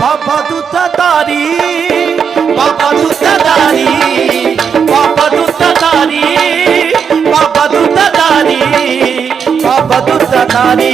పాప దుత్తదారి పాప దుత్తదారి పాప దుత్తదారి పాప దుత్తదారి పాప దుత్తదారి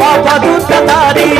పాప దుత్తదారి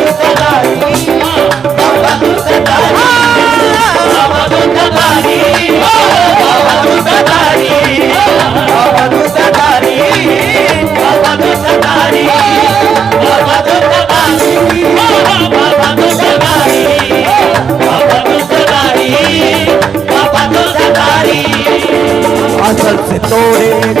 hasta el sector eh.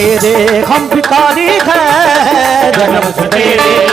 तेरे हम भिखारी हैं जन्म से तेरे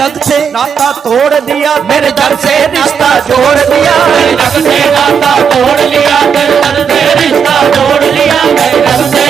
जग से नाता तोड़ दिया मेरे जग से रिश्ता जोड़ दिया मेरे जग से नाता तोड़ लिया मेरे जग से रिश्ता जोड़ लिया मेरे जग से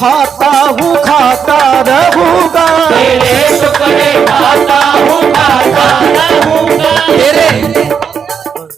खाता हूँ खाता रहूंगा तेरे टुकड़े खाता हूँ खाता रहूंगा तेरे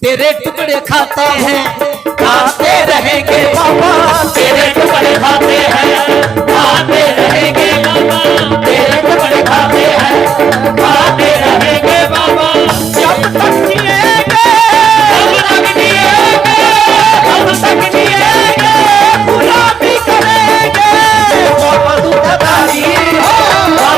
तेरे टुकड़े खाते हैं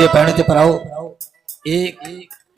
ਮੇਰੇ ਭੈਣ ਤੇ ਭਰਾਓ, ਇਹ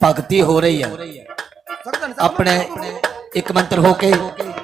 ਭਗਤੀ ਹੋ ਰਹੀ ਹੈ ਆਪਣੇ ਇੱਕ ਮੰਤਰ ਹੋ ਕੇ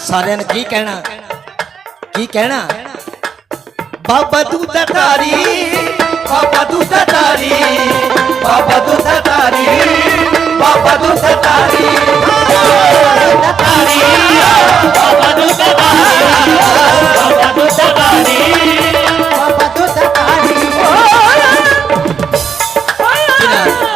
ਸਾਰਿਆਂ ਨੇ ਕੀ ਕਹਿਣਾ? ਕੀ ਕਹਿਣਾ? ਬਾਬਾ ਦੁੱਧਾਰੀ ਬਾਬਾ ਦੁੱਧਾਰੀ ਬਾਬਾ ਦੁੱਧਾਰੀ ਬਾਬਾ ਦੁੱਧਾਰੀ ਦੁੱਧਾਰੀ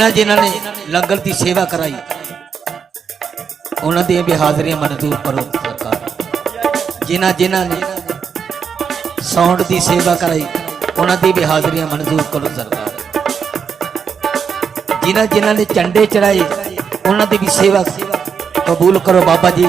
ਜਿਨ੍ਹਾਂ ਜਿਨ੍ਹਾਂ ਨੇ ਲੰਗਰ ਦੀ ਸੇਵਾ ਕਰਾਈ, ਉਹਨਾਂ ਦੀਆਂ ਵੀ ਹਾਜ਼ਰੀਆਂ ਮਨਜ਼ੂਰ ਕਰੋ, ਸਰਕਾਰ। ਜਿਨ੍ਹਾਂ ਜਿਨ੍ਹਾਂ ਨੇ ਸਾਊਂਡ ਦੀ ਸੇਵਾ ਕਰਾਈ, ਉਹਨਾਂ ਦੀ ਵੀ ਹਾਜ਼ਰੀਆਂ ਮਨਜ਼ੂਰ ਕਰੋ, ਸਰਕਾਰ। ਜਿਨ੍ਹਾਂ ਜਿਨ੍ਹਾਂ ਨੇ ਝੰਡੇ ਚੜਾਏ ਉਹਨਾਂ ਦੀ ਵੀ ਸੇਵਾ ਕਬੂਲ ਕਰੋ, ਬਾਬਾ ਜੀ।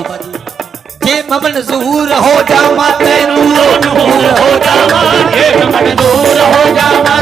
ਜੇ ਮਨਜ਼ੂਰ ਹੋ ਜਾਵਾਂ, ਤੈਨੂੰ ਨੂਰ ਹੋ ਜਾਵਾਂ। ਜੇ ਮਨਜ਼ੂਰ ਹੋ ਜਾਵਾਂ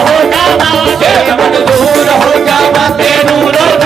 ਹੋ ਜਾਵਾਂ ਜੇ ਮਨਜ਼ੂਰ ਹੋ ਜਾਵਾਂ ਤੇ ਨੂਰੋ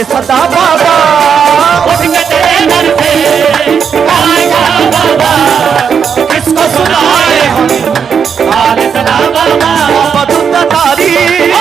ਦੇ ਸਦਾ ਬਾਬਾ। ਉੱਠ ਕੇ ਤੇਰੇ ਦਰ ਤੇ। ਆਇਆ ਬਾਬਾ। ਕਿਸ ਕੋ ਸੁਣਾਏ ਹਮ ਹਾਲ ਸਦਾ ਬਾਬਾ। ਬਾਬਾ ਦੁੱਧ ਤਾਰੀ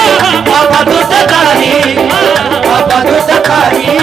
ਬਾਬਾ ਦੁੱਧ ਤਾਰੀ ਬਾਬਾ ਦੁੱਧ ਤਾਰੀ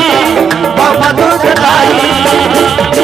ਬਾਬਾ ਦੁੱਧ ਤਾਰੀ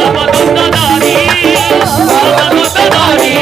ਬਾਬਾ ਦੁੱਧ ਤਾਰੀ ਬਾਬਾ ਦੁੱਧ ਤਾਰੀ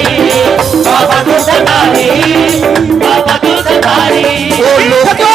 ਬਾਬਾ ਦੁੱਧ ਤਾਰੀ ਬਾਬਾ ਦੁੱਧ ਤਾਰੀ ਉਹ ਲੋਕ।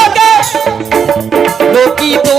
ਲੋਕੀ ਤੋਂ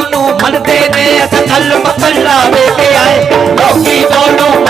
ਖੜਦੇ ਨੇ ਅਸ ਥੱਲ ਮੱਕਲਾ ਵੇ ਤੇ ਆਏ। ਲੋਕੀ ਦੋਨੋਂ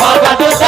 বাবা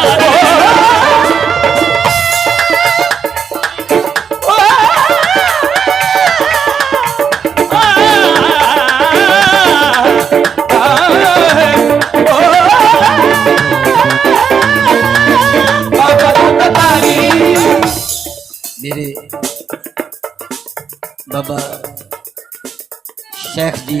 ਸ਼ੇਖ ਜੀ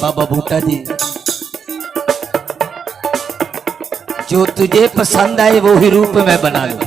ਬਾਬਾ ਬੂਟਾ ਜੀ ਜੋ ਤੁਝੇ ਪਸੰਦ ਆਏ ਉਹੀ ਰੂਪ ਮੈਂ ਬਣਾ ਲੂ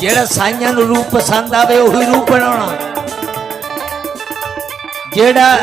ਜਿਹੜਾ ਸਾਈਆਂ ਨੂੰ ਰੂਪ ਪਸੰਦ ਆਵੇ ਉਹੀ ਰੂਪ ਬਣਾਉਣਾ। ਜਿਹੜਾ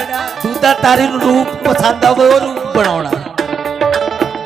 ਦੂਤਾ ਤਾਰੀ ਨੂੰ ਰੂਪ ਪਸੰਦ ਆਵੇ ਉਹ ਰੂਪ ਬਣਾਉਣਾ।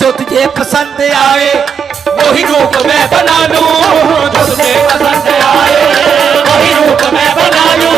ਜੋ ਤੁਝੇ ਪਸੰਦ ਆਵੇ ਉਹੀ ਰੂਪ ਮੈਂ ਬਣਾ ਲੂ ਜੋ ਤੁਝੇ ਪਸੰਦ ਆਏ ਉਹੀ ਰੂਪ ਮੈਂ ਬਣਾ ਲੂ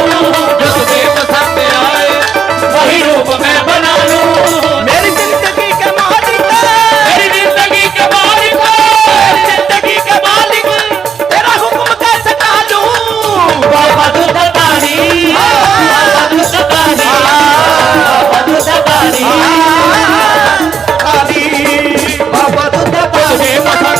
Hey,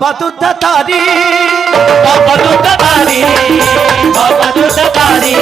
ਬਾਬਾ ਦੁੱਧਾਰੀ ਬਾਬਾ ਦੁੱਧਾਰੀ ਬਾਬਾ ਦੁੱਧਾਰੀ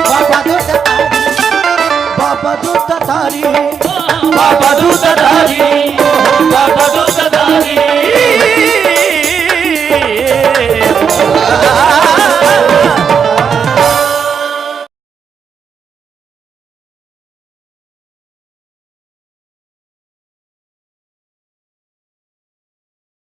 ਬਾਬਾ ਦੁੱਧਾਰੀ ਬਾਬਾ ਦੁੱਧਾਰੀ